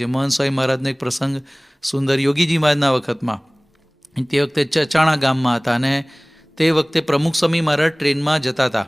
જે મહન સ્વામી મહારાજનો એક પ્રસંગ સુંદર યોગીજી મહારાજના વખતમાં. તે વખતે ચચાણા ગામમાં હતા અને તે વખતે પ્રમુખ સ્વામી મહારાજ ટ્રેનમાં જતા હતા.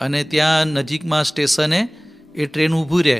અને ત્યાં નજીકમાં સ્ટેશને એ ટ્રેન ઊભું રહે.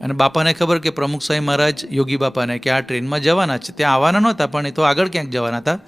અને બાપાને ખબર કે પ્રમુખ સ્વામી મહારાજ યોગી બાપાને કે આ ટ્રેનમાં જવાના છે. ત્યાં આવવાના નહોતા, પણ એ તો આગળ ક્યાંક જવાના હતા.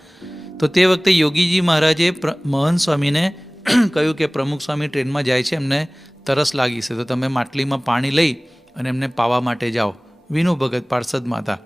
તો તે વખતે યોગીજી મહારાજે મહંત સ્વામીને કહ્યું કે પ્રમુખ સ્વામી ટ્રેનમાં જાય છે, એમને તરસ લાગી છે. તો તમે માટલીમાં પાણી લઈ અને એમને પાવા માટે જાઓ. વિનુ ભગત પાર્ષદમાં હતા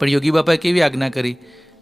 પણ યોગી બાપાએ કેવી આજ્ઞા કરી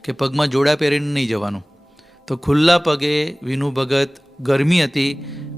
કે પગમાં જોડા પહેરીને નહીં જવાનું? તો ખુલ્લા પગે વિનુ ભગત ગરમી હતી,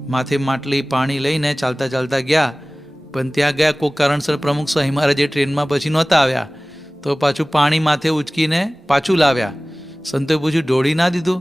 માથે માટલી પાણી લઈને ચાલતા ચાલતા ગયા, પણ ત્યાં ગયા કોઈક કારણસર પ્રમુખ સ્વામી મહારાજે ટ્રેનમાં પછી નહોતા આવ્યા. તો પાછું પાણી માથે ઉચકીને પાછું લાવ્યા. સંતોએ પૂછ્યું ઢોળી ના દીધું?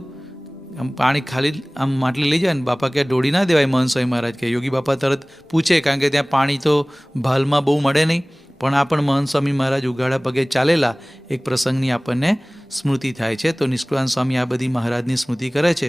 આમ પાણી ખાલી આમ માટલી લઈ જાય ને બાપા કે ઢોળી ના દેવાય. મહન સ્વામી મહારાજ કે યોગી બાપા તરત પૂછે, કારણ કે ત્યાં પાણી તો ભાલમાં બહુ મળે નહીં. પણ આ પણ મહંત સ્વામી મહારાજ ઉગાડા પગે ચાલેલા એક પ્રસંગની આપણને સ્મૃતિ થાય છે. તો નિષ્કુળાન સ્વામી આ બધી મહારાજની સ્મૃતિ કરે છે.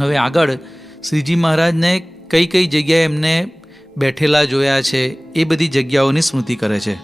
હવે આગળ શ્રીજી મહારાજને કઈ કઈ જગ્યાએ એમને બેઠેલા જોયા છે, એ બધી જગ્યાઓની સ્મૃતિ કરે છે.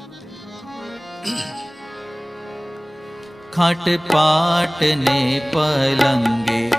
ખાટ પાટ ને પલંગે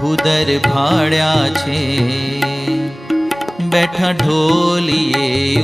ભૂદર ભાડ્યા છે. બેઠા ઢોલીએ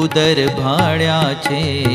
ભૂદર ભાળ્યા છે.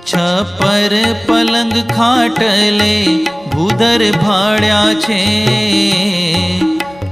છપર પલંગ ખાટલે ભૂદર ભાળ્યા છે.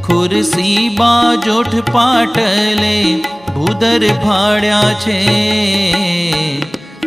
ખુરશી બાજોઠ પાટલે ભૂદર ભાળ્યા છે.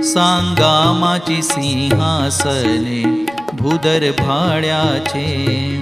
સાંગામાચી સિંહાસને ભૂદર ભાળ્યા છે.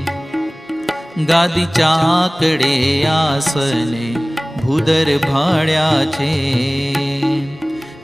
ગાદી ચાકડે આસને ભૂદર ભાડ્યા છે.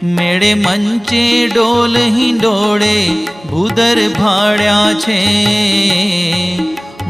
મેળે મંચે ડોલ હિંડોળે ભૂદર ભાડ્યા છે.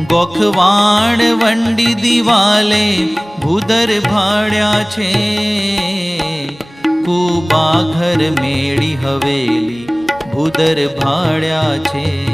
ગોખવાણ વંડી દિવાલે ભૂદર ભાડ્યા છે. કુબા મેળી હવેલી ભૂદર ભાડ્યા છે.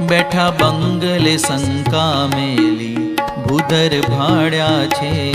બેઠા બંગલે સંકામેલી ભૂદર ભાડ્યા છે.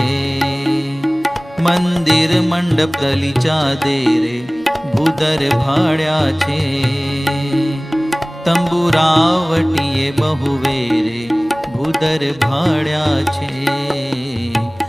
મંદિર મંડપ દલીચા દેરે ભૂદર ભાડ્યા છે. તંબુરાવટીએ બહુવેરે ભૂદર ભાડ્યા છે.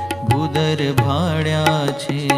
ભૂદર ભાડ્યા છે.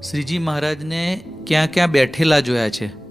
શ્રીજી મહારાજને ક્યાં ક્યાં બેઠેલા જોયા છે?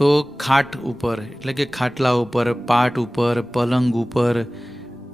તો ખાટ ઉપર, એટલે કે ખાટલા ઉપર, પાટ ઉપર, પલંગ ઉપર,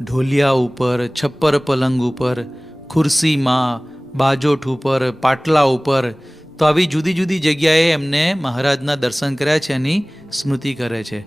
ઢોલિયા ઉપર, છપ્પર પલંગ ઉપર, ખુરશીમાં, બાજોઠ ઉપર, પાટલા ઉપર, તો આવી જુદી જુદી જગ્યાએ એમને મહારાજના દર્શન કર્યા છે, એની સ્મૃતિ કરે છે.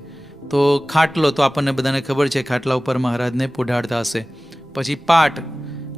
તો ખાટલો તો આપણને બધાને ખબર છે, ખાટલા ઉપર મહારાજને પોઢાડતા હશે. પછી પાટ,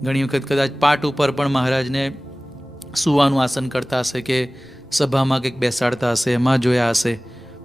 ઘણી વખત કદાચ પાટ ઉપર પણ મહારાજને સુવાનું આસન કરતા હશે કે સભામાં કંઈક બેસાડતા હશે, એમાં જોયા હશે.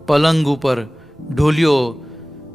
પલંગ ઉપર ઢોલિયો,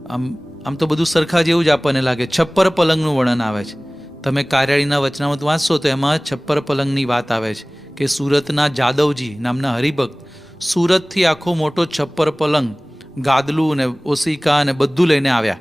આમ આમ તો બધું સરખા જેવું જ આપણને લાગે. છપ્પર પલંગનું વર્ણન આવે છે. તમે કાર્યાળીના વચનામત વાંચશો તો એમાં છપ્પર પલંગની વાત આવે છે કે સુરતના જાદવજી નામના હરિભક્ત સુરતથી આખો મોટો છપ્પર પલંગ, ગાદલું ને ઓસિકા ને બધું લઈને આવ્યા.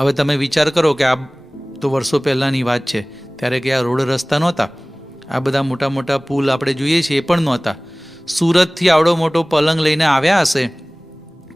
હવે તમે વિચાર કરો કે આ તો વર્ષો પહેલાંની વાત છે. ત્યારે કે આ રોડ રસ્તા નહોતા. આ બધા મોટા મોટા પુલ આપણે જોઈએ છીએ એ પણ નહોતા. સુરતથી આવડો મોટો પલંગ લઈને આવ્યા હશે.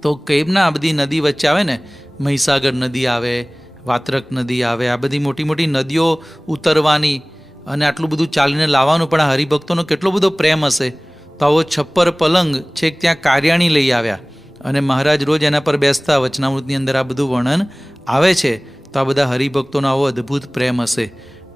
તો કેબના આ બધી નદી વચ્ચે આવે ને, મહીસાગર નદી આવે, વાત્રક નદી આવે, આ બધી મોટી મોટી નદીઓ ઉતરવાની અને આટલું બધું ચાલીને લાવવાનું, પણ આ હરિભક્તોનો કેટલો બધો પ્રેમ હશે. તો આવો છપ્પર પલંગ છેક ત્યાં કાર્યાણી લઈ આવ્યા અને મહારાજ રોજ એના પર બેસતા વચનામૃતની અંદર આ બધું વર્ણન આવે છે. તો આ બધા હરિભક્તોનો આવો અદ્ભુત પ્રેમ હશે.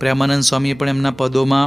પ્રેમાનંદ સ્વામીએ પણ એમના પદોમાં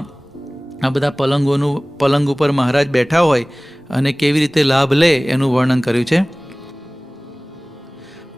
આ બધા પલંગોનું, પલંગ ઉપર મહારાજ બેઠા હોય અને કેવી રીતે લાભ લે એનું વર્ણન કર્યું છે.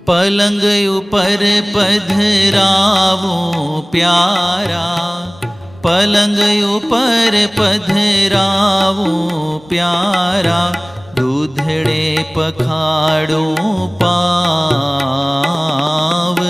પલંગ ઉપર પધરાવો પ્યારા. પલંગ ઉપર પધરાવો પ્યારા. દૂધડે પખાડો પાવ.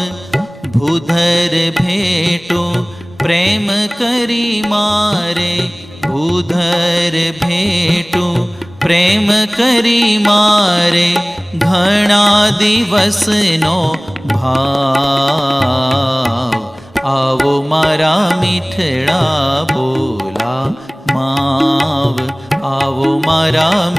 ભૂધર ભેટો પ્રેમ કરી મારે. ભૂધર ભેટો પ્રેમ કરી મારે. ઘણા દિવસનો ભાવ. આવો મારા મીઠડા બોલા માવ. આવો મારા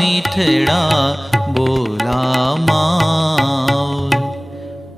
મીઠડા બોલા માવ.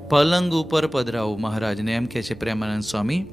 પલંગ ઉપર પધરાવો મહારાજને, એમ કહે છે પ્રેમાનંદ સ્વામી.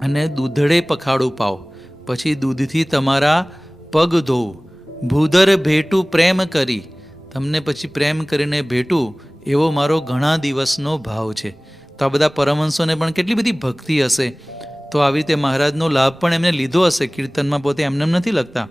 અને દૂધડે પખાડું પાવ પછી દૂધથી તમારા પગ ધોવું. ભૂદર ભેટું પ્રેમ કરી. તમને પછી પ્રેમ કરીને ભેટું, એવો મારો ઘણા દિવસનો ભાવ છે. તો આ બધા પરમહંસોને પણ કેટલી બધી ભક્તિ હશે. તો આવી રીતે મહારાજનો લાભ પણ એમને લીધો હશે. કીર્તનમાં પોતે એમને નથી લખતા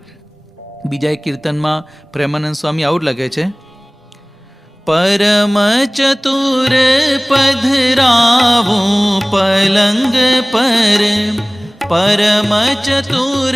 બીજા એક કીર્તનમાં પ્રેમાનંદ સ્વામી આવું લખે છે. પરમ ચતુર પધરાવું પલંગ પર, પરમ ચતુર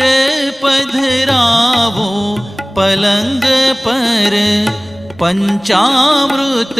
પધરાવું પલંગ પર. પંચામૃત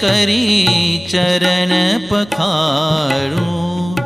કરી ચરણ પખારું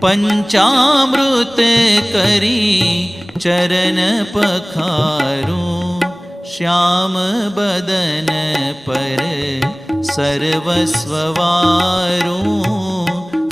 પંચામૃત કરી ચરણ પખારું શ્યામ બદન પર સર્વસ્વવારું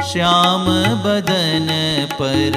શ્યામ બદન પર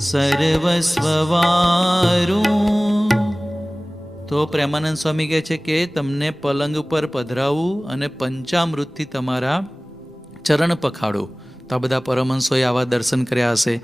સર્વસ્વવારું તો પ્રેમાનંદ સ્વામી કહે છે કે તમને પલંગ ઉપર પધરાવું અને પંચામૃતથી તમારા ચરણ પખાડો. તો આ બધા પરમહંસોએ આવા દર્શન કર્યા હશે.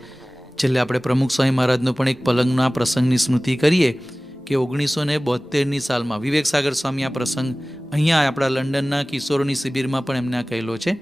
છેલ્લે આપણે પ્રમુખ સ્વામી મહારાજનો પણ એક પલંગના પ્રસંગની સ્મૃતિ કરીએ કે ઓગણીસો ને બોતેરની સાલમાં વિવેક સાગર સ્વામી આ પ્રસંગ અહીંયા આપણા લંડનના કિશોરોની શિબિરમાં પણ એમને કહેલો છે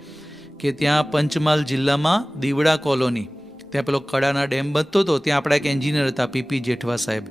કે ત્યાં પંચમહાલ જિલ્લામાં દીવડા કોલોની ત્યાં પેલો કડાના ડેમ બનતો હતો, ત્યાં આપણા એક એન્જિનિયર હતા પીપી જેઠવા સાહેબ.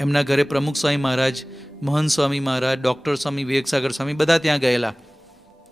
એમના ઘરે પ્રમુખ સ્વામી મહારાજ, મહંત સ્વામી મહારાજ, ડૉક્ટર સ્વામી વિવેક સાગર સ્વામી બધા ત્યાં ગયેલા.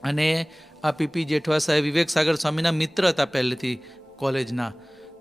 અને આ પીપી જેઠવા સાહેબ વિવેક સાગર સ્વામીના મિત્ર હતા પહેલેથી કોલેજના.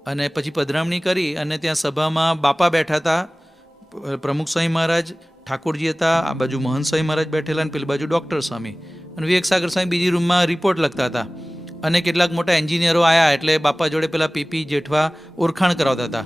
અને પછી પધરામણી કરી અને ત્યાં સભામાં બાપા બેઠા હતા, પ્રમુખ સ્વામી મહારાજ, ઠાકોરજી હતા, આ બાજુ મહંત સ્વામી મહારાજ બેઠેલા અને પેલી બાજુ ડૉક્ટર સ્વામી. અને વિવેક સાગર સ્વામી બીજી રૂમમાં રિપોર્ટ લખતા હતા. અને કેટલાક મોટા એન્જિનિયરો આવ્યા એટલે બાપા જોડે પેલા પીપી જેઠવા ઓળખાણ કરાવતા હતા.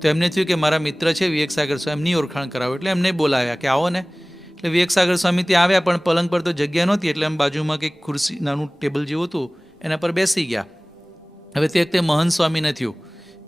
તો એમને થયું કે મારા મિત્ર છે વિવેક સાગર સ્વામી, એમની ઓળખાણ કરાવો. એટલે એમને બોલાવ્યા કે આવો ને. એટલે વિવેક સાગર સ્વામી ત્યાં આવ્યા પણ પલંગ પર તો જગ્યા નહોતી એટલે એમ બાજુમાં કંઈક ખુરશી, નાનું ટેબલ જેવું હતું, એના પર બેસી ગયા. હવે તે વખતે મહંત સ્વામીને થયું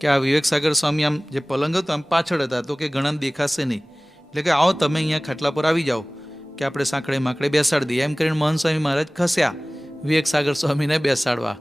કે આ વિવેક સાગર સ્વામી આમ જે પલંગ હતો આમ પાછળ હતા, તો કે ઘણા દેખાશે નહીં. એટલે કે આવો તમે અહીંયા ખાટલા પર આવી જાઓ, કે આપણે સાંકળે માકડે બેસાડી દઈએ. એમ કરીને મહંત સ્વામી મહારાજ ખસ્યા. વિવેક સાગર સ્વામીને બેસાડવા.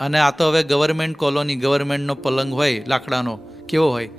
અને આ તો હવે ગવર્મેન્ટ કોલોની ગવર્મેન્ટનો પલંગ હોય, લાકડાનો, કેવો હોય.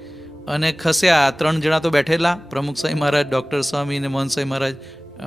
અને ખસ્યા ત્રણ જણા તો બેઠેલા, પ્રમુખ સાંઈ મહારાજ ડૉક્ટર સ્વામી અને મહંત સ્વામી મહારાજ,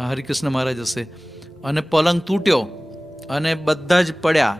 હરિકૃષ્ણ મહારાજ હશે. અને પલંગ તૂટ્યો, અને બધા જ પડ્યા.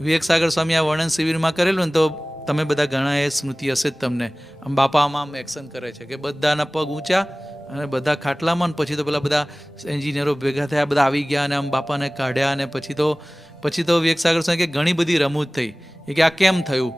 વિવેક સાગર સ્વામી આ વર્ણન શિબિરમાં કરેલું ને તો તમે બધા ઘણા એ સ્મૃતિ હશે જ તમને. આમ બાપા આમ એક્શન કરે છે કે બધાના પગ ઊંચા અને બધા ખાટલામાં પછી તો પેલા બધા એન્જિનિયરો ભેગા થયા, બધા આવી ગયા અને આમ બાપાને કાઢ્યા અને પછી તો પછી તો વિવેક સાગર સ્વામી કે ઘણી બધી રમૂજ થઈ. એ કે આ કેમ થયું?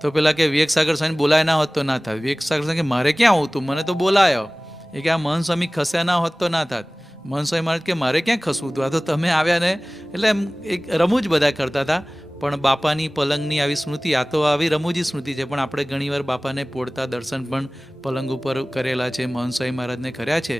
તો પેલા કે વિવેક સાગર સ્વામી બોલાય ના હોત તો ના થાય વિવેક સાગર સ્વામી મારે ક્યાં હતું મને તો બોલાયો. એ કે આ મહન સ્વામી ખસ્યા ના હોત તો ના થાત. મહન સ્વામી મહારાજ કે મારે ક્યાં ખસવું હતું આ તો તમે આવ્યા ને, એટલે એમ એક રમૂજ બધા કરતા હતા. પણ બાપાની પલંગની આવી સ્મૃતિ, આ તો આવી રમૂજી સ્મૃતિ છે, પણ આપણે ઘણીવાર બાપાને પોડતા દર્શન પણ પલંગ ઉપર કરેલા છે મહનસાઈ મહારાજને કર્યા છે.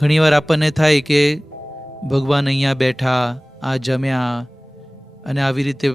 ઘણીવાર આપણને થાય કે ભગવાન અહીંયા બેઠા, આ જમ્યા અને આવી રીતે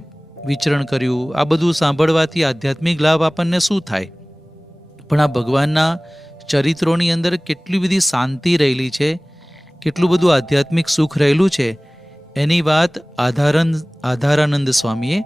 વિચરણ કર્યું. આ બધું સાંભળવાથી આધ્યાત્મિક લાભ આપણને શું થાય? પણ આ ભગવાનના ચરિત્રોની અંદર કેટલી બધી શાંતિ રહેલી છે, કેટલું બધું આધ્યાત્મિક સુખ રહેલું છે એની વાત આધારંદ, આધારાનંદ સ્વામીએ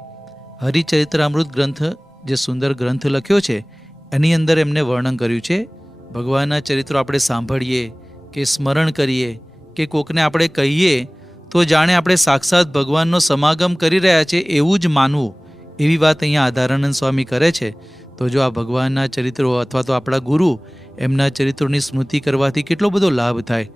હરિચરિત્રામૃત ગ્રંથ, જે સુંદર ગ્રંથ લખ્યો છે, એની અંદર એમને વર્ણન કર્યું છે. ભગવાનના ચરિત્રો આપણે સાંભળીએ કે સ્મરણ કરીએ કે કોકને આપણે કહીએ તો જાણે આપણે સાક્ષાત ભગવાનનો સમાગમ કરી રહ્યા છે એવું જ માનવું. એવી વાત અહીંયા આધારાનંદ સ્વામી કરે છે. તો જો આ ભગવાનના ચરિત્રો અથવા તો આપણા ગુરુ એમના ચરિત્રોની સ્મૃતિ કરવાથી કેટલો બધો લાભ થાય.